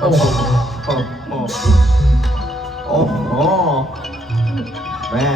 โอ้โหโอ้โหโอ้โหแม่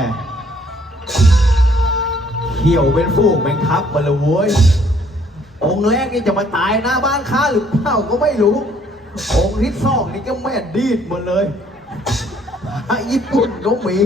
เขี่ยวเป็นฟูกเป็นทับมาเลยเว้ย องค์แรกนี่จะมาตายหน้าบ้านข้าหรือเปล่าก็ไม่รู้ องค์ที่สองนี่ก็แม่ดีดหมาเลยพระญี่ปุ่นก็มี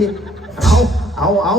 เอา เอา เอา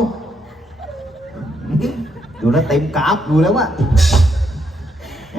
ดูแลวเต็มกราฟดูแล้วว่าแอ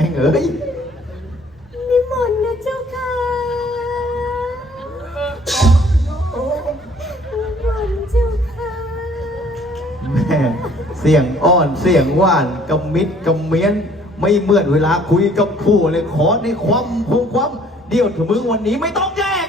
เสียงอ้อนเสียงหว่านกำมิดกำเมียน ไม่เหมือนเวลาคุยกับผู้เลยขอในความพงความ เดี๋ยวถึงมึงวันนี้ไม่ต้องแยก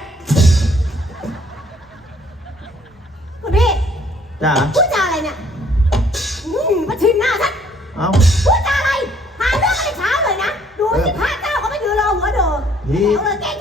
คุณพี่จ้าพูดจาอะไรเนี่ยอืมมาชิมหน้าฉันเอาพูดจาอะไรหาเรื่องอะไรเช้าเลยนะ ดูสิเออพระเจ้าก็ไม่ยืนรอหัวเดอพี่แถวเลยเกรง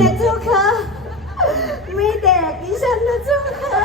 นะเจ้าค่ะ ไม่แดกดิฉันนะเจ้าค่ะ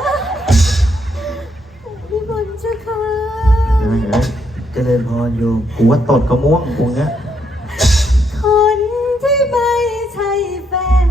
นิมนต์เจ้าค่ะเอ้ยเอ้ยเจริญพรอยู่กูว่าตดกระม่วงกูเนี้ยคนที่ไม่ใช่แฟน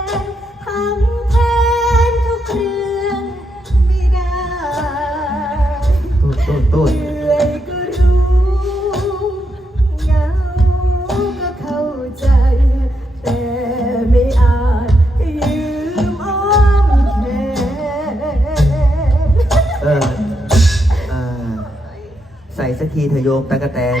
ใส่สักทีเถอะโยมตะกะแตน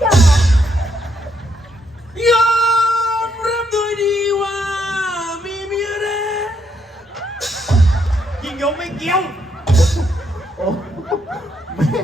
อย่ายอมรับโดยดีว่ามีเมียแล้วยิงยงไม่เกี่ยว โอ้แม่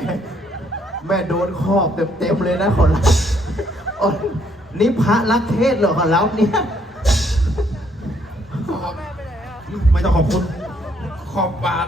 แม่โดนครอบเต็มๆเลยนะขอรับโอ้ยนี่พระรักเทศเหรอขอรับเนี่ยไม่ต้องขอบคุณ ขอบปาก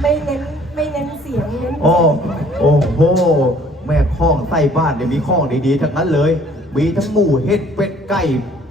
ไม่เน้นไม่เน้นเสียงเน้นโอ้โอ้โหแม่ข้องใต้บ้านเนี่ยมีข้องดีๆทั้งนั้นเลย มีทั้งหมูเห็ดเป็ดไก่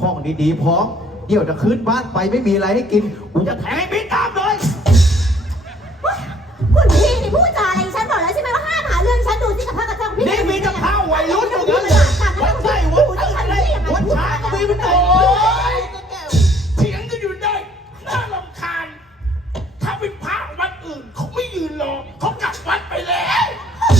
ข้องดีๆพร้อมเดี๋ยวจะคืนบ้านไปไม่มีอะไรให้กินกูจะแทงให้มิดตามเลย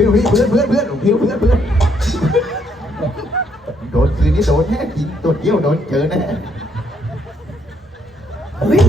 พี่พี่เพื่อนเพื่อนเพื่อนพี่เพื่อนเพื่อนโดนคืนนี้โดนแน่กินตัวเยี่ยวโดนเจอแน่เฮ้ย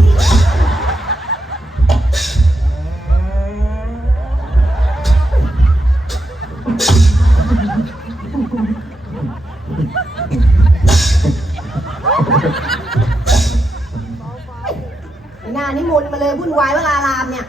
หน้านิมนต์มาเลยวุ่นวายเวลาลามเนี่ย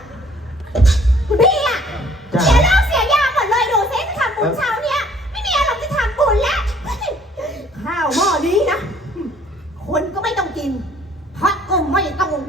คุณพี่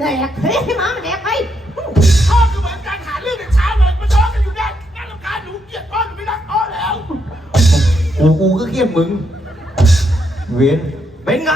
แดกเฮ้ยให้หมามาแดกไปพ่อก็เหมือนการหาเรื่องแต่เช้าเลยมาซ้อกันอยู่ได้น่ารำคาญหนูเกลียดพ่อหนูไม่รักพ่อแล้ว กูกูก็เครียดมึง เวียนเป็นไง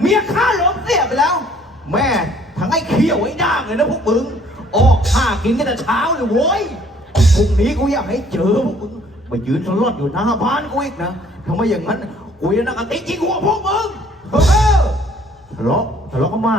เมียข้าหลงเสียไปแล้ว แม่ทั้งไอ้เขี้ยวไอ้ด่างเลยนะพวกมึง ออกข้ากินกันแต่เช้าเลยโว้ยพรุ่งนี้กูอยากให้เจอพวกมึงมายืนสลดอยู่หน้าบ้านกูอีกนะทำไมอย่างนั้นกูจะนั่งกติจิงหัวพวกมึงเออทะเลาะทะเลาะก็มา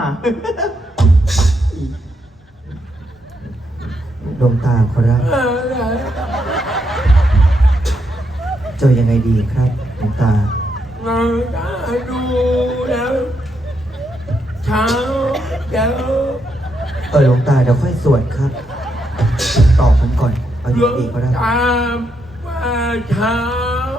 ดวงตาขอรับเจอยังไงดีครับดวงตามาดูแล้วเช้าเดี๋ยวเออดวงตาเดี๋ยวค่อยสวดครับตอบผมก่อน เอาอย่างดีก็ได้ ตามว่าเช้า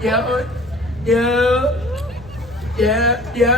เดี๋ยวเดี๋ยวเดี๋ยวเดี๋ยว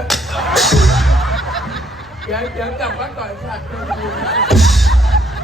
เดี๋ยวเดี๋ยวกลับมาก่อนค่ะ